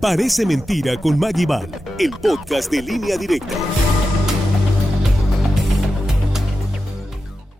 Parece mentira con Maggie el podcast de línea directa.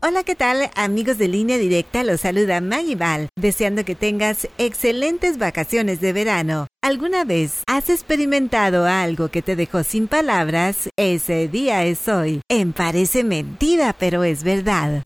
Hola, ¿qué tal? Amigos de línea directa, los saluda Maggie deseando que tengas excelentes vacaciones de verano. ¿Alguna vez has experimentado algo que te dejó sin palabras? Ese día es hoy. En parece mentira, pero es verdad.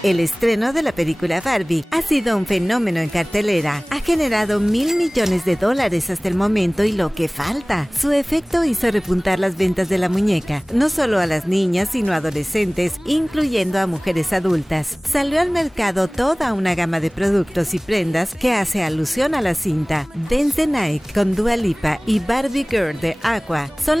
El estreno de la película Barbie ha sido un fenómeno en cartelera. Ha generado mil millones de dólares hasta el momento y lo que falta. Su efecto hizo repuntar las ventas de la muñeca, no solo a las niñas, sino a adolescentes, incluyendo a mujeres adultas. Salió al mercado toda una gama de productos y prendas que hace alusión a la cinta. Dance the Night con Dua Lipa y Barbie Girl de Aqua son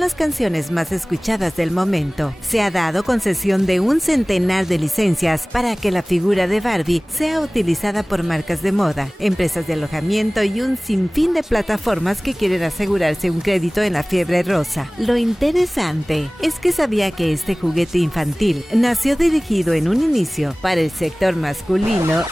las canciones más escuchadas del momento. Se ha dado concesión de un centenar de licencias para que la figura de Barbie sea utilizada por marcas de moda, empresas de alojamiento y un sinfín de plataformas que quieren asegurarse un crédito en la fiebre rosa. Lo interesante es que sabía que este juguete infantil nació dirigido en un inicio para el sector masculino.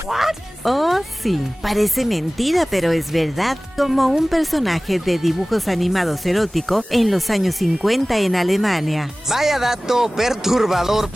Oh, sí, parece mentira, pero es verdad, como un personaje de dibujos animados erótico en los años 50 en Alemania. Vaya dato perturbador.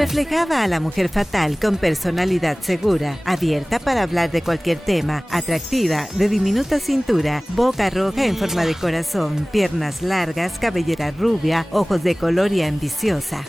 Reflejaba a la mujer fatal con personalidad segura, abierta para hablar de cualquier tema, atractiva, de diminuta cintura, boca roja en forma de corazón, piernas largas, cabellera rubia, ojos de color y ambiciosa.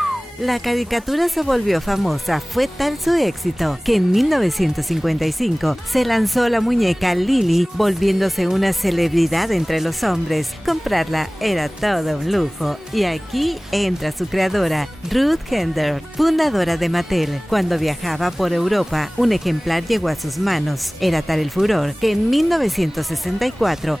La caricatura se volvió famosa, fue tal su éxito que en 1955 se lanzó la muñeca Lily, volviéndose una celebridad entre los hombres. Comprarla era todo un lujo y aquí entra su creadora, Ruth Hender, fundadora de Mattel. Cuando viajaba por Europa, un ejemplar llegó a sus manos. Era tal el furor que en 1964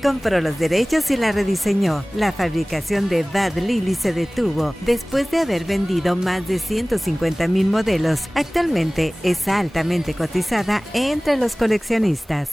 compró los derechos y la rediseñó. La fabricación de Bad Lily se detuvo después de haber vendido más de 150 mil modelos. Actualmente es altamente cotizada entre los coleccionistas.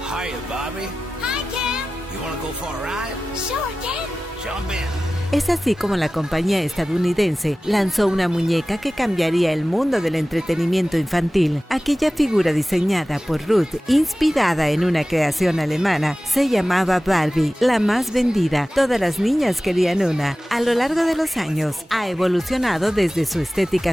Hi, Bobby. Hi, Ken. You want to go for a ride? Sure, Ken. Jump in. Es así como la compañía estadounidense lanzó una muñeca que cambiaría el mundo del entretenimiento infantil. Aquella figura diseñada por Ruth, inspirada en una creación alemana, se llamaba Barbie, la más vendida. Todas las niñas querían una. A lo largo de los años, ha evolucionado desde su estética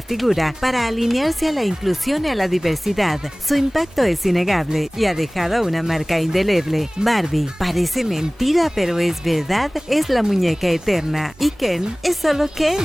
figura para alinearse a la inclusión y a la diversidad. Su impacto es innegable y ha dejado una marca indeleble. Barbie, parece mentira pero es verdad, es la muñeca eterna y Ken es solo Ken.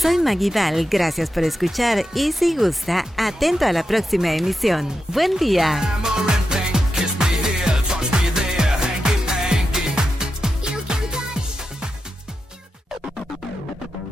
Soy Maguidal, gracias por escuchar y si gusta, atento a la próxima emisión. Buen día.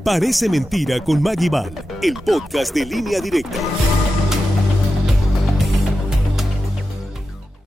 Parece mentira con Maggie Val, el podcast de línea directa.